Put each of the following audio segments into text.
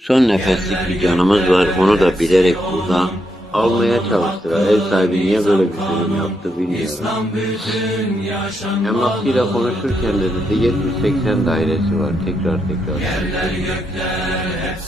Son nefeslik bir canımız var. Onu da bilerek burada almaya çalıştılar. Ev sahibi niye böyle bir durum yaptı bilmiyorum. Emlakçıyla konuşurken de dedi 70-80 dairesi var. Tekrar tekrar.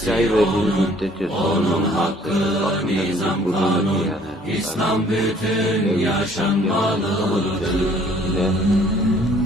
Kirayı verdiğiniz müddetçe sorun olmaz. dedi. Bakın dedim buradan öte yani. İslam bütün yaşanmalı.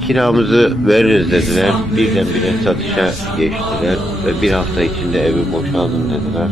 Kiramızı veririz dediler. Birdenbire satışa geçtiler ve bir hafta içinde evi boşaltın dediler.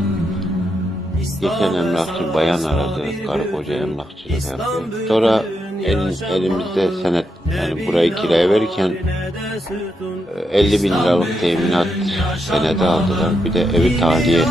Geçen emlakçı bayan aradı. Karı koca emlakçılık yapıyor. Sonra elin, elimizde senet yani burayı kiraya verirken e, 50 bin liralık teminat senedi aldılar. Bir de evi tahliye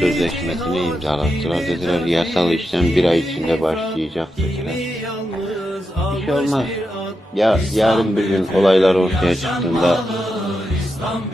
sözleşmesini imzalattılar. Dediler yasal işlem bir ay içinde başlayacak dediler. Bir şey olmaz. Ya yarın bir gün olaylar ortaya çıktığında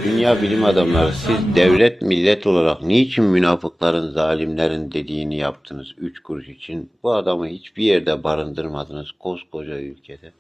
dünya bilim adamları siz devlet millet olarak niçin münafıkların zalimlerin dediğini yaptınız üç kuruş için? Bu adamı hiçbir yerde barındırmadınız koskoca ülkede.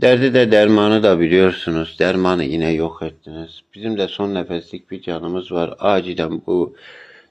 Derdi de dermanı da biliyorsunuz. Dermanı yine yok ettiniz. Bizim de son nefeslik bir canımız var. Acilen bu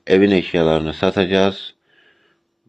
evin eşyalarını satacağız.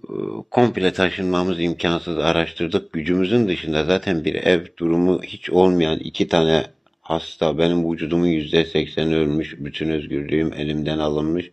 Ee, Komple taşınmamız imkansız. Araştırdık. Gücümüzün dışında zaten bir ev durumu hiç olmayan iki tane hasta. Benim vücudumun yüzde sekseni ölmüş. Bütün özgürlüğüm elimden alınmış.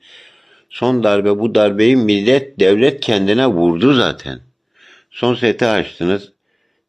Son darbe bu darbeyi millet devlet kendine vurdu zaten. Son seti açtınız.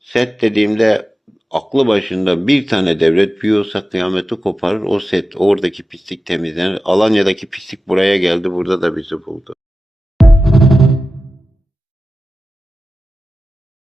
Set dediğimde aklı başında bir tane devlet büyüyorsa kıyameti koparır. O set oradaki pislik temizlenir. Alanya'daki pislik buraya geldi. Burada da bizi buldu.